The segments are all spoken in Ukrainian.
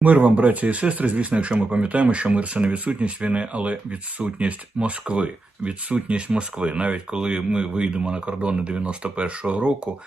Мир вам, браті і сестри. Звісно, якщо ми пам'ятаємо, що мир це не відсутність війни, але відсутність Москви. Відсутність Москви. Навіть коли ми вийдемо на кордони 91-го року,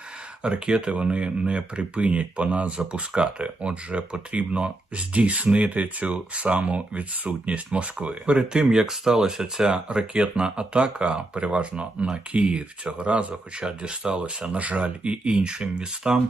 ракети вони не припинять по нас запускати. Отже, потрібно здійснити цю саму відсутність Москви. Перед тим як сталася ця ракетна атака, переважно на Київ цього разу, хоча дісталося, на жаль, і іншим містам.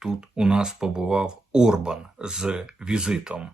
Тут у нас побував Орбан з візитом.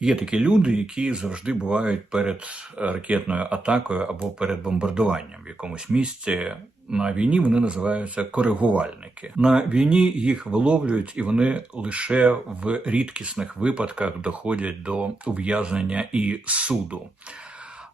Є такі люди, які завжди бувають перед ракетною атакою або перед бомбардуванням в якомусь місці. На війні вони називаються коригувальники. На війні їх виловлюють, і вони лише в рідкісних випадках доходять до ув'язнення і суду.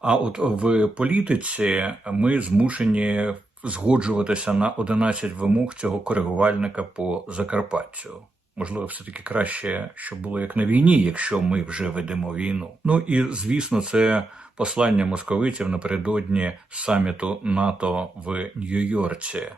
А от в політиці ми змушені згоджуватися на 11 вимог цього коригувальника по Закарпаттю. Можливо, все таки краще, щоб було як на війні, якщо ми вже ведемо війну. Ну і звісно, це послання московитів напередодні саміту НАТО в Нью-Йорці.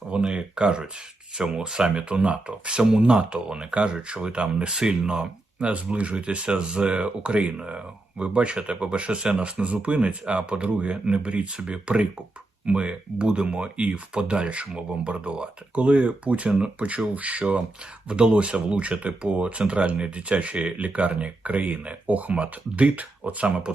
Вони кажуть цьому саміту НАТО, всьому НАТО вони кажуть, що ви там не сильно зближуєтеся з Україною. Ви бачите, по-перше, це нас не зупинить. А по-друге, не беріть собі прикуп. Ми будемо і в подальшому бомбардувати. Коли Путін почув, що вдалося влучити по центральній дитячій лікарні країни Охмат-Дит, от саме по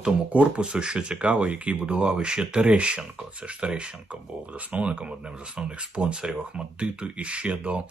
тому корпусу, що цікаво, який будував іще Терещенко. Це ж Терещенко був засновником, одним з основних спонсорів Охмат-Диту і ще до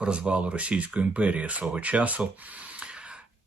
розвалу Російської імперії свого часу.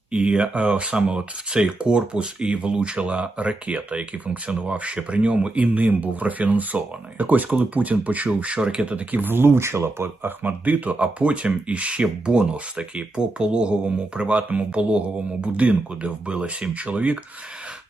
І е, саме от в цей корпус і влучила ракета, який функціонував ще при ньому, і ним був профінансований. Так ось, коли Путін почув, що ракета таки влучила по Ахмаддиту, а потім іще бонус такий по пологовому приватному пологовому будинку, де вбило сім чоловік.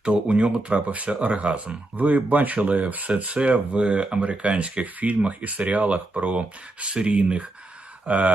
То у нього трапився оргазм. Ви бачили все це в американських фільмах і серіалах про серійних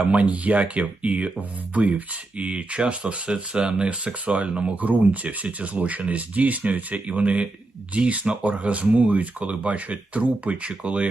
маньяків і вбивць. І часто все це не в сексуальному ґрунті. Всі ці злочини здійснюються, і вони дійсно оргазмують, коли бачать трупи чи коли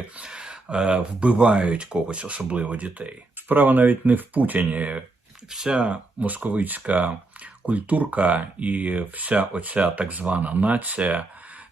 е, вбивають когось, особливо дітей. Справа навіть не в Путіні. Вся московицька культурка і вся оця так звана нація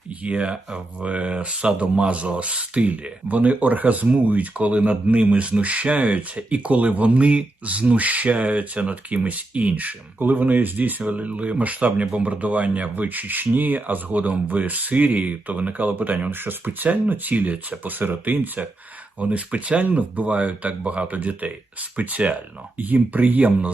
є в садомазо стилі. Вони оргазмують, коли над ними знущаються, і коли вони знущаються над кимось іншим. Коли вони здійснювали масштабні бомбардування в Чечні, а згодом в Сирії, то виникало питання: вони що спеціально ціляться по сиротинцях. Вони спеціально вбивають так багато дітей. Спеціально їм приємно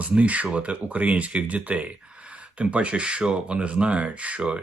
знищувати українських дітей, тим паче, що вони знають, що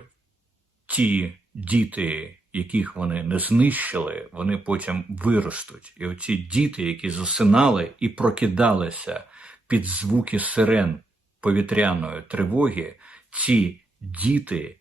ті діти, яких вони не знищили, вони потім виростуть. І оці діти, які засинали і прокидалися під звуки сирен повітряної тривоги, ці діти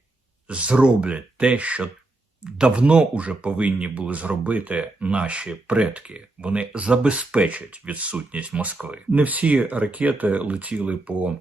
зроблять те, що давно уже повинні були зробити наші предки. Вони забезпечать відсутність Москви. Не всі ракети летіли по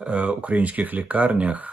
е, українських лікарнях.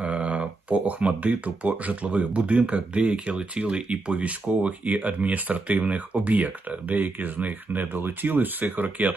Е, По Охмадиту, по житлових будинках, деякі летіли і по військових і адміністративних об'єктах. Деякі з них не долетіли з цих ракет.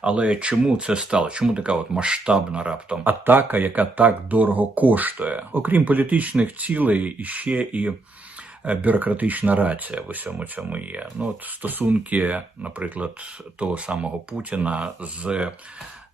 Але чому це стало? Чому така от масштабна раптом атака, яка так дорого коштує? Окрім політичних цілей, іще і е, бюрократична рація в усьому цьому є. Ну от стосунки, наприклад, того самого Путіна з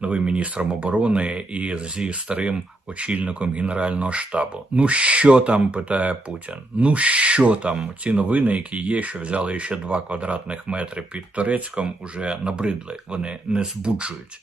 новим міністром оборони і зі старим очільником генерального штабу. Ну що там? питає Путін. Ну що там? Ці новини, які є, що взяли ще два квадратних метри під Турецьком, уже набридли. Вони не збуджують.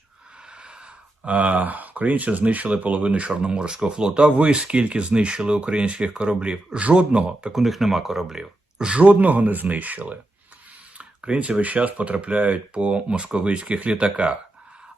А, Українці знищили половину Чорноморського флоту. А ви скільки знищили українських кораблів? Жодного, так у них нема кораблів. Жодного не знищили. Українці весь час потрапляють по московицьких літаках.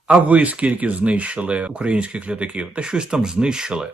А ви скільки знищили українських літаків? Та щось там знищили.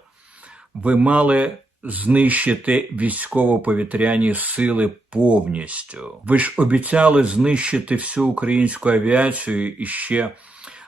Ви мали знищити військово-повітряні сили повністю. Ви ж обіцяли знищити всю українську авіацію іще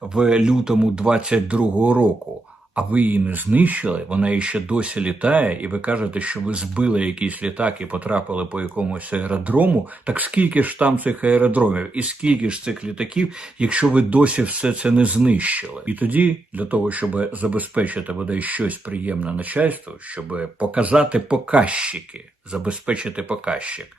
в лютому 22-го року. А ви її не знищили, вона іще досі літає, і ви кажете, що ви збили якийсь літак і потрапили по якомусь аеродрому. Так скільки ж там цих аеродромів і скільки ж цих літаків, якщо ви досі все це не знищили? І тоді, для того, щоб забезпечити бодай щось приємне начальству, щоб показати показчики, забезпечити показчик.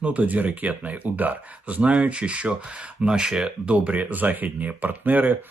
Ну тоді ракетний удар, знаючи, що наші добрі західні партнери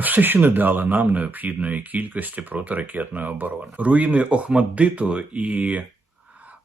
все ще не дали нам необхідної кількості протиракетної оборони. Руїни Охмаддиту і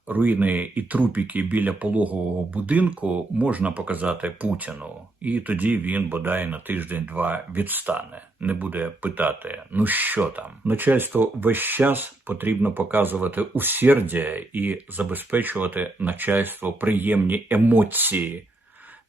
руїни і трупіки біля пологового будинку можна показати Путіну, і тоді він бодай на тиждень-два відстане. Не буде питати, ну що там. Начальство весь час потрібно показувати усердя і забезпечувати начальству приємні емоції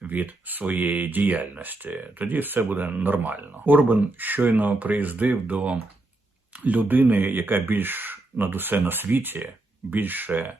від своєї діяльності. Тоді все буде нормально. Орбан щойно приїздив до людини, яка більш над усе на світі, більше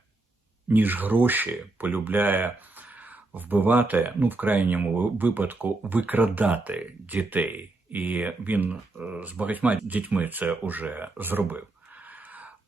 ніж гроші, полюбляє вбивати, ну в крайньому випадку викрадати дітей. І він е, з багатьма дітьми це вже зробив.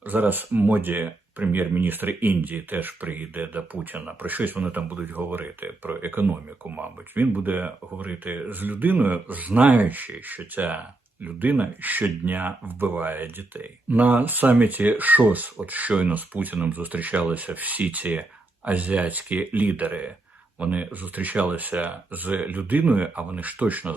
Зараз моді прем'єр-міністр Індії теж приїде до Путіна. Про щось вони там будуть говорити про економіку, мабуть. Він буде говорити з людиною, знаючи, що ця людина щодня вбиває дітей. На саміті ШОС, от щойно з Путіним зустрічалися всі ці азіатські лідери. Вони зустрічалися з людиною, а вони ж точно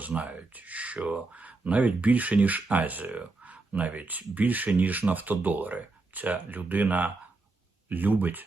знають, що навіть більше ніж Азію, навіть більше ніж нафтодолари, ця людина любить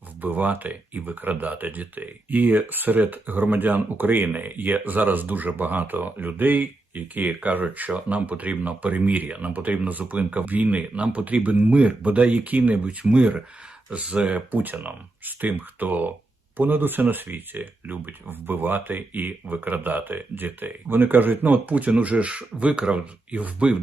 вбивати і викрадати дітей. І серед громадян України є зараз дуже багато людей, які кажуть, що нам потрібно перемір'я, нам потрібна зупинка війни, нам потрібен мир, бодай який-небудь мир з Путіном, з тим, хто. Понад усе на світі любить вбивати і викрадати дітей. Вони кажуть: ну от Путін уже ж викрав і вбив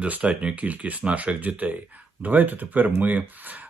достатню кількість наших дітей. Давайте тепер ми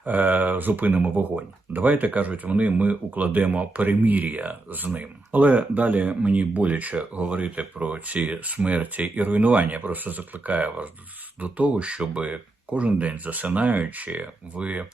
е, зупинимо вогонь. Давайте кажуть, вони ми укладемо перемір'я з ним. Але далі мені боляче говорити про ці смерті і руйнування. Просто закликаю вас до того, щоб кожен день засинаючи, ви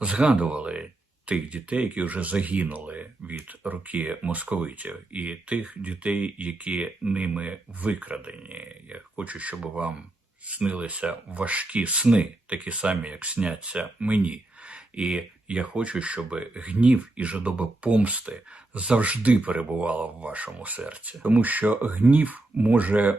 згадували. Тих дітей, які вже загинули від руки московитів, і тих дітей, які ними викрадені. Я хочу, щоб вам снилися важкі сни, такі самі, як сняться мені. І я хочу, щоб гнів і жадоба помсти завжди перебувала в вашому серці, тому що гнів може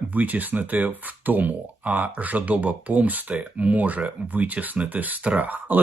витіснити втому, а жадоба помсти може витіснити страх.